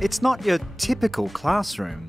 It's not your typical classroom,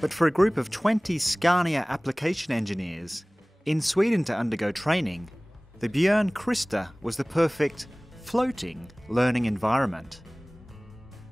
but for a group of 20 Scania application engineers in Sweden to undergo training, the Björn Krista was the perfect floating learning environment.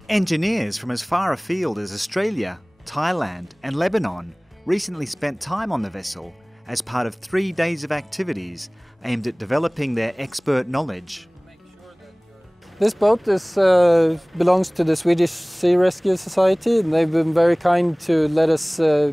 Engineers from as far afield as Australia, Thailand, and Lebanon recently spent time on the vessel as part of three days of activities aimed at developing their expert knowledge. This boat is, uh, belongs to the Swedish Sea Rescue Society. They've been very kind to let us uh,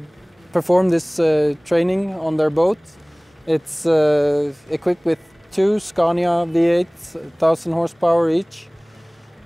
perform this uh, training on their boat. It's uh, equipped with two Scania V8s, 1000 horsepower each.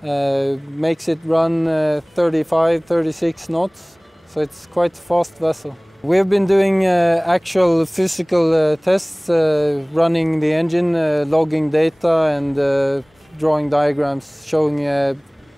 Uh, makes it run uh, 35, 36 knots, so it's quite a fast vessel. We've been doing uh, actual physical uh, tests, uh, running the engine, logging data and drawing diagrams showing uh,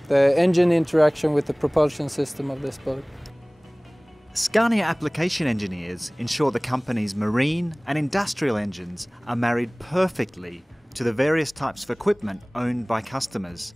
the engine interaction with the propulsion system of this boat. Scania application engineers ensure the company's marine and industrial engines are married perfectly to the various types of equipment owned by customers.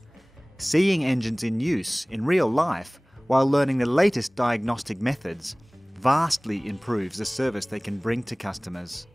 Seeing engines in use in real life while learning the latest diagnostic methods vastly improves the service they can bring to customers.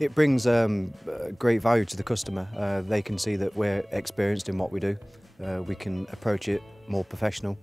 It brings um, great value to the customer. Uh, they can see that we're experienced in what we do. Uh, we can approach it more professional.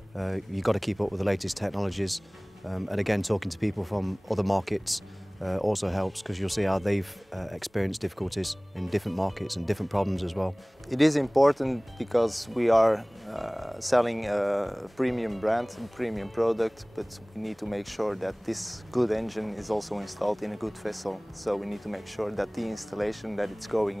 Uh, you've got to keep up with the latest technologies. Um, and again, talking to people from other markets uh, also helps because you'll see how they've uh, experienced difficulties in different markets and different problems as well. It is important because we are uh, selling a premium brand, a premium product, but we need to make sure that this good engine is also installed in a good vessel. So we need to make sure that the installation that it's going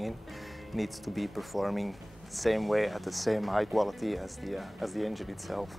in needs to be performing the same way at the same high quality as the, uh, as the engine itself.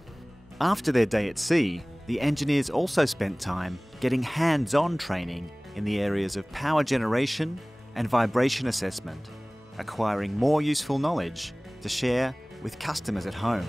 After their day at sea, the engineers also spent time getting hands-on training in the areas of power generation and vibration assessment, acquiring more useful knowledge to share with customers at home.